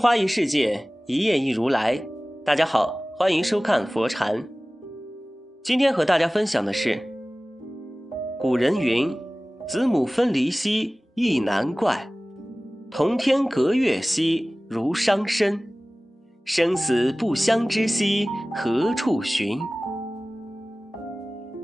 花一世界，一叶一如来。大家好，欢迎收看佛禅。今天和大家分享的是：古人云，子母分离兮亦难怪，同天隔月兮如伤身，生死不相知兮何处寻？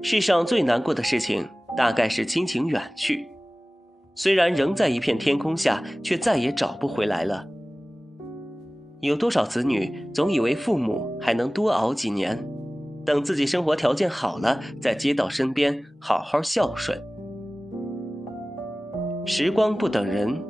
世上最难过的事情，大概是亲情远去，虽然仍在一片天空下，却再也找不回来了。有多少子女总以为父母还能多熬几年，等自己生活条件好了，再接到身边好好孝顺。时光不等人，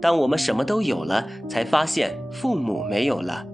当我们什么都有了，才发现父母没有了，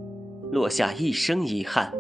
落下一生遗憾。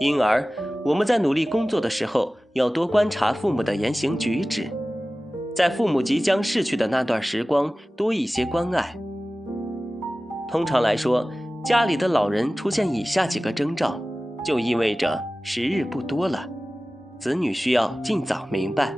因而，我们在努力工作的时候，要多观察父母的言行举止，在父母即将逝去的那段时光，多一些关爱。通常来说，家里的老人出现以下几个征兆，就意味着时日不多了，子女需要尽早明白：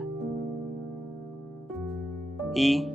一、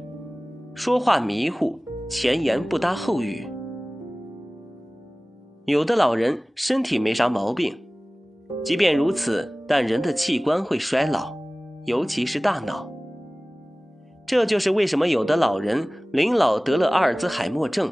说话迷糊，前言不搭后语。有的老人身体没啥毛病，即便如此，但人的器官会衰老，尤其是大脑。这就是为什么有的老人临老得了阿尔兹海默症。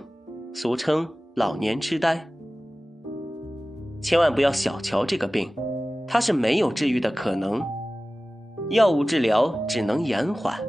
俗称老年痴呆，千万不要小瞧这个病，它是没有治愈的可能，药物治疗只能延缓。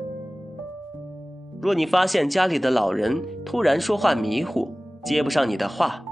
若你发现家里的老人突然说话迷糊，接不上你的话，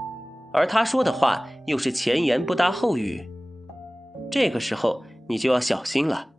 而他说的话又是前言不搭后语，这个时候你就要小心了，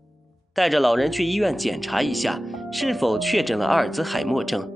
带着老人去医院检查一下，是否确诊了阿尔兹海默症。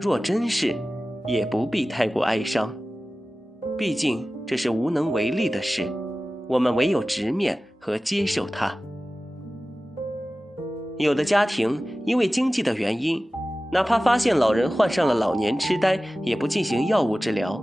若真是，也不必太过哀伤，毕竟这是无能为力的事，我们唯有直面和接受它。有的家庭因为经济的原因，哪怕发现老人患上了老年痴呆，也不进行药物治疗，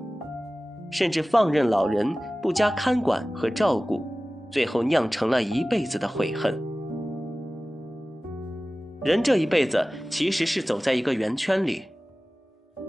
甚至放任老人不加看管和照顾，最后酿成了一辈子的悔恨。人这一辈子其实是走在一个圆圈里。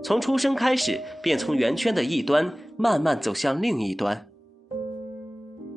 从出生开始，便从圆圈的一端慢慢走向另一端。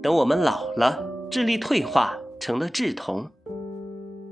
等我们老了，智力退化，成了智童，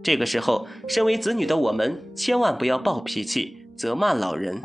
这个时候，身为子女的我们，千万不要暴脾气，责骂老人。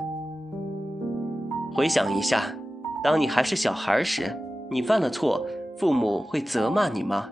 回想一下，当你还是小孩时，你犯了错，父母会责骂你吗？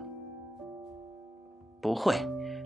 不会，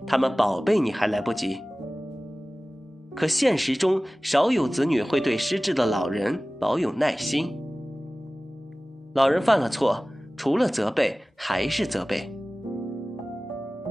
他们宝贝你还来不及。可现实中，少有子女会对失智的老人保有耐心。老人犯了错，除了责备还是责备。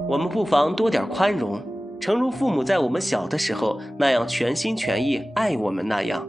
我们不妨多点宽容，诚如父母在我们小的时候那样全心全意爱我们那样。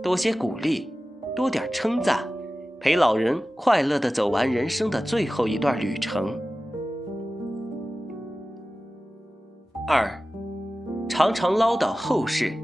多些鼓励，多点称赞，陪老人快乐地走完人生的最后一段旅程。二。常常唠叨后事。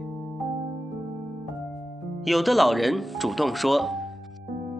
有的老人主动说，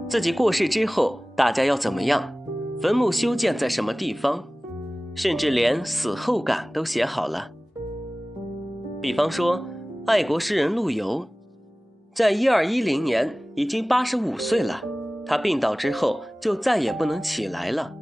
自己过世之后大家要怎么样，坟墓修建在什么地方，甚至连死后感都写好了。比方说，爱国诗人陆游，在一二一零年已经八十五岁了，他病倒之后就再也不能起来了，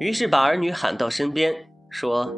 于是把儿女喊到身边说。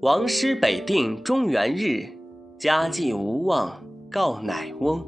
王师北定中原日，家祭无忘告乃翁。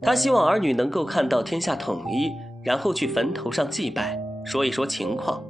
他希望儿女能够看到天下统一，然后去坟头上祭拜，说一说情况。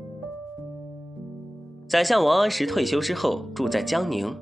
宰相王安石退休之后住在江宁，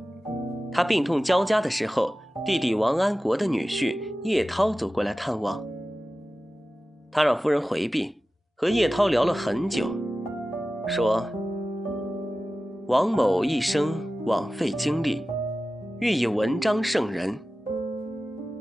他病痛交加的时候，弟弟王安国的女婿叶涛走过来探望。他让夫人回避，和叶涛聊了很久，说。王某一生枉费精力，欲以文章胜人。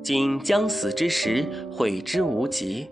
今将死之时，悔之无及。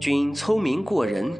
君聪明过人，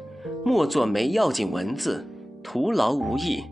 莫作没要紧文字，徒劳无益。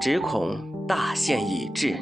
只恐大限已至。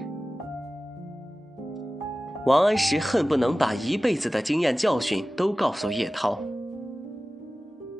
王安石恨不能把一辈子的经验教训都告诉叶涛。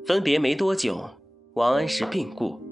分别没多久，王安石病故。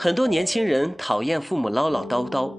很多年轻人讨厌父母唠唠叨叨，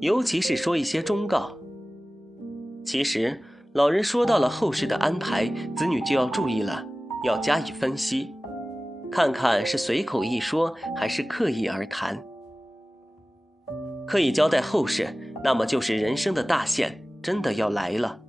尤其是说一些忠告。其实，老人说到了后事的安排，子女就要注意了，要加以分析，看看是随口一说，还是刻意而谈。刻意交代后事，那么就是人生的大限真的要来了，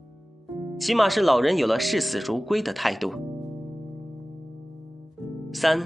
起码是老人有了视死如归的态度。三，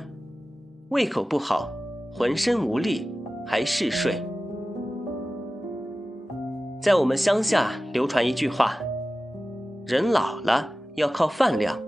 胃口不好，浑身无力，还嗜睡。在我们乡下流传一句话：“人老了要靠饭量。”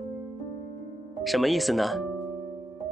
什么意思呢？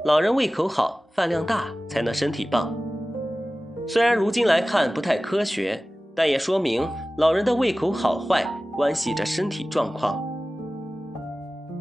老人胃口好，饭量大，才能身体棒。虽然如今来看不太科学，但也说明老人的胃口好坏关系着身体状况。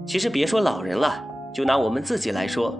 其实别说老人了，就拿我们自己来说，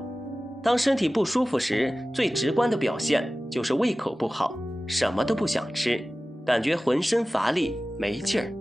当身体不舒服时，最直观的表现就是胃口不好，什么都不想吃。感觉浑身乏力、没劲儿。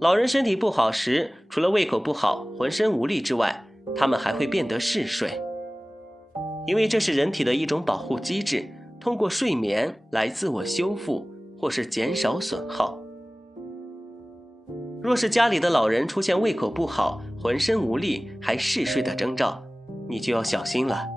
老人身体不好时，除了胃口不好、浑身无力之外，他们还会变得嗜睡，因为这是人体的一种保护机制，通过睡眠来自我修复或是减少损耗。若是家里的老人出现胃口不好、浑身无力还嗜睡的征兆，你就要小心了，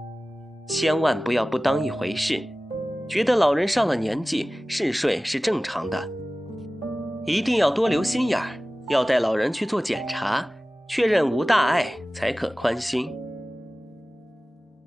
千万不要不当一回事。觉得老人上了年纪嗜睡是正常的，一定要多留心眼儿，要带老人去做检查，确认无大碍才可宽心。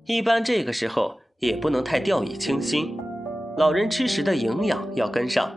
一般这个时候也不能太掉以轻心，老人吃食的营养要跟上。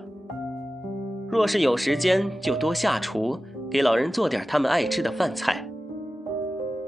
若是有时间，就多下厨给老人做点他们爱吃的饭菜。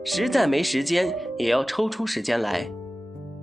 实在没时间，也要抽出时间来。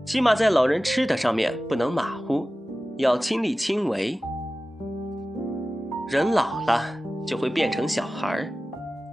起码在老人吃的上面不能马虎，要亲力亲为。人老了就会变成小孩儿，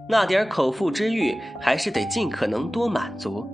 那点口腹之欲还是得尽可能多满足。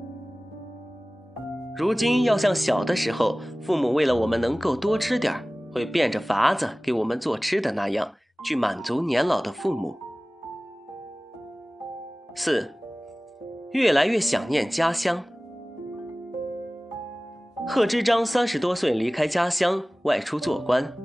如今要像小的时候，父母为了我们能够多吃点儿，会变着法子给我们做吃的那样，去满足年老的父母。四，越来越想念家乡。贺知章三十多岁离开家乡外出做官，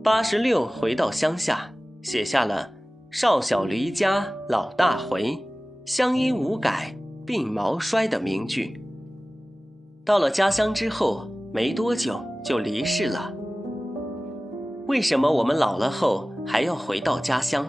八十六回到乡下，写下了“少小离家老大回，乡音无改鬓毛衰”的名句。到了家乡之后没多久就离世了。为什么我们老了后还要回到家乡？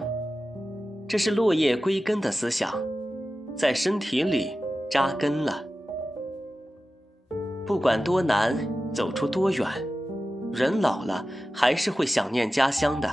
这是落叶归根的思想，在身体里扎根了。不管多难，走出多远，人老了还是会想念家乡的。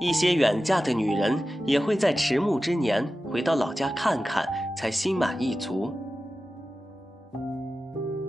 一些远嫁的女人也会在迟暮之年回到老家看看，才心满意足。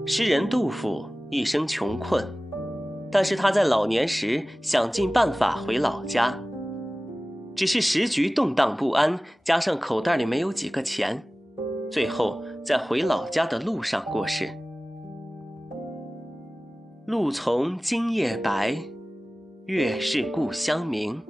诗人杜甫一生穷困，但是他在老年时想尽办法回老家，只是时局动荡不安，加上口袋里没有几个钱，最后。在回老家的路上过世。路从今夜白，月是故乡明。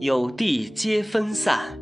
有地皆分散，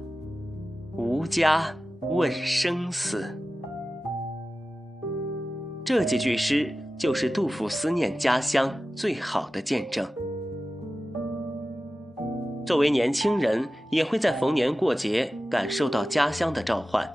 无家问生死。这几句诗就是杜甫思念家乡最好的见证。作为年轻人，也会在逢年过节感受到家乡的召唤。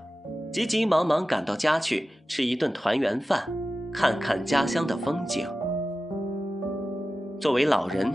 急急忙忙赶到家去吃一顿团圆饭，看看家乡的风景。作为老人，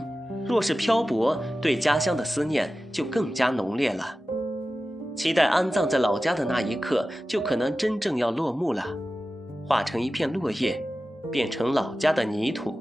若是漂泊，对家乡的思念就更加浓烈了。期待安葬在老家的那一刻，就可能真正要落幕了，化成一片落叶，变成老家的泥土。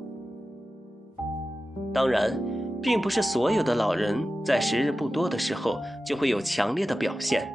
当然，并不是所有的老人在时日不多的时候就会有强烈的表现。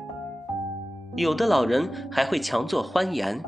有的老人还会强作欢颜，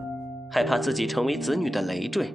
害怕自己成为子女的累赘。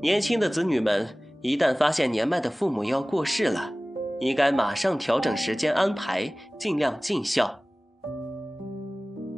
年轻的子女们一旦发现年迈的父母要过世了，应该马上调整时间安排，尽量尽孝。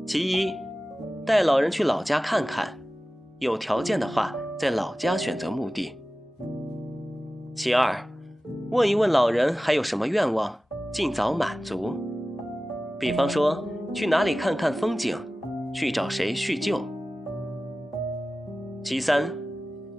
其一，带老人去老家看看，有条件的话，在老家选择墓地。其二，问一问老人还有什么愿望，尽早满足。比方说。去哪里看看风景？去找谁叙旧？其三，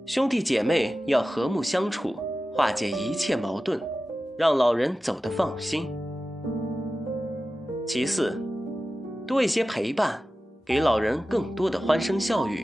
兄弟姐妹要和睦相处，化解一切矛盾，让老人走得放心。其四，多一些陪伴，给老人更多的欢声笑语。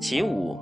其五，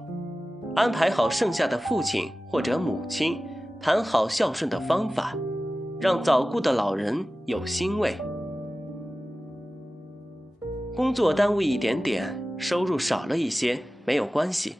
安排好剩下的父亲或者母亲，谈好孝顺的方法，让早故的老人有欣慰。工作耽误一点点，收入少了一些，没有关系，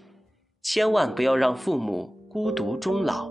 千万不要让父母孤独终老。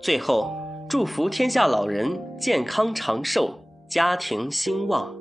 最后。祝福天下老人健康长寿，家庭兴旺。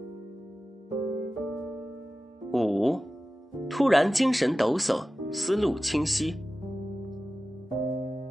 五，突然精神抖擞，思路清晰。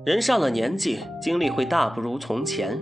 人上了年纪，精力会大不如从前。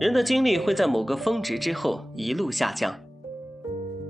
人的精力会在某个峰值之后一路下降，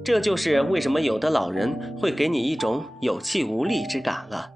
这就是为什么有的老人会给你一种有气无力之感了。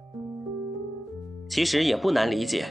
其实也不难理解。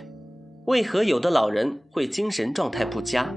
为何有的老人会精神状态不佳？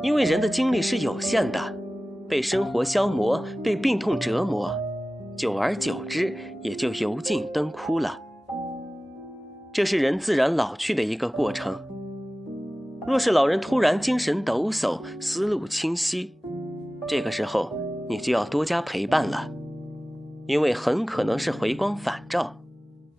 因为人的精力是有限的，被生活消磨，被病痛折磨，久而久之也就油尽灯枯了。这是人自然老去的一个过程。若是老人突然精神抖擞，思路清晰，这个时候你就要多加陪伴了，因为很可能是回光返照。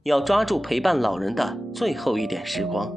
要抓住陪伴老人的最后一点时光。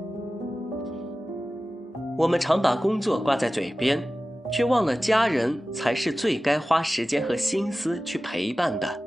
我们常把工作挂在嘴边，却忘了家人才是最该花时间和心思去陪伴的。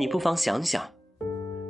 你不妨想想，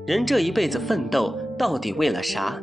人这一辈子奋斗到底为了啥？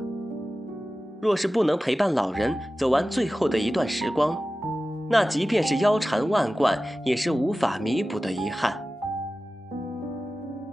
若是不能陪伴老人走完最后的一段时光，那即便是腰缠万贯，也是无法弥补的遗憾。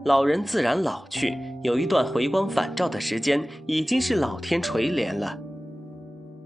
老人自然老去，有一段回光返照的时间，已经是老天垂怜了。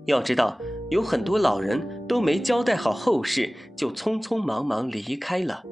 要知道，有很多老人都没交代好后事，就匆匆忙忙离开了。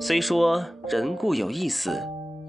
虽说人固有一死，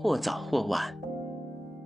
或早或晚，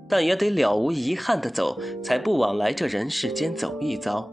但也得了无遗憾的走，才不枉来这人世间走一遭。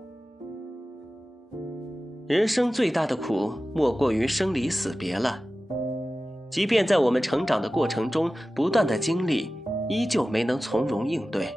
人生最大的苦，莫过于生离死别了。即便在我们成长的过程中不断的经历，依旧没能从容应对。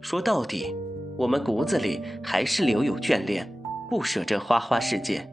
说到底，我们骨子里还是留有眷恋，不舍这花花世界。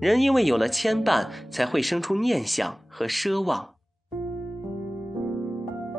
人因为有了牵绊，才会生出念想和奢望。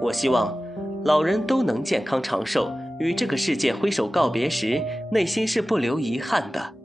我希望老人都能健康长寿，与这个世界挥手告别时，内心是不留遗憾的。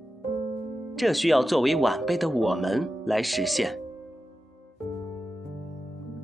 这需要作为晚辈的我们来实现，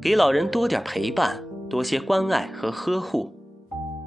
给老人多点陪伴，多些关爱和呵护，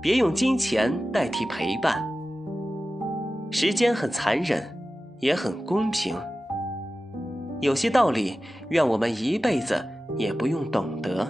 别用金钱代替陪伴。时间很残忍，也很公平。有些道理，愿我们一辈子也不用懂得。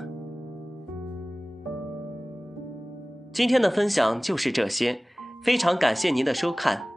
今天的分享就是这些，非常感谢您的收看。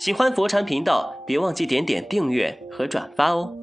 喜欢佛禅频道，别忘记点点订阅和转发哦！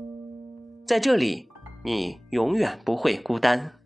在这里，你永远不会孤单。